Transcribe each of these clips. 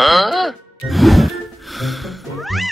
Huh?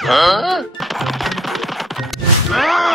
Huh? Ah!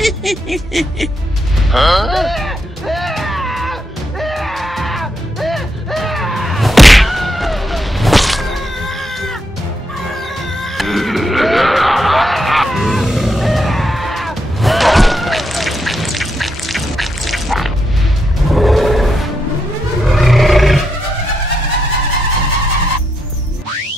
हाँ?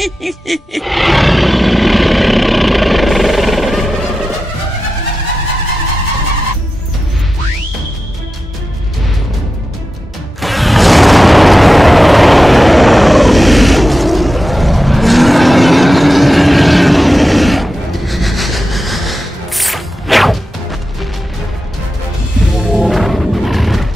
hehehehehehe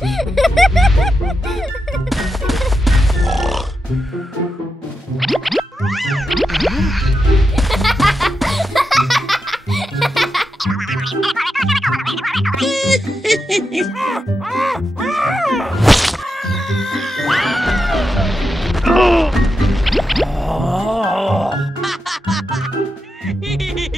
Ha ha ha!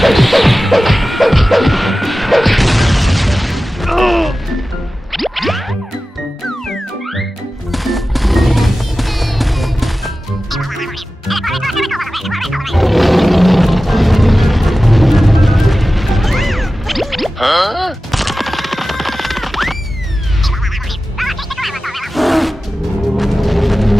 Thank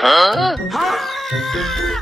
Huh?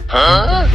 Huh?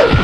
Oh.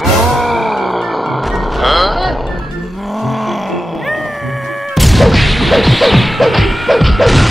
huh?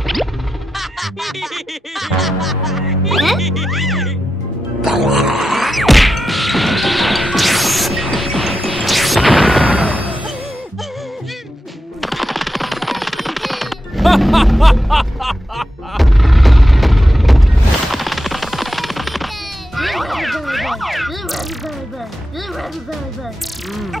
Hmm.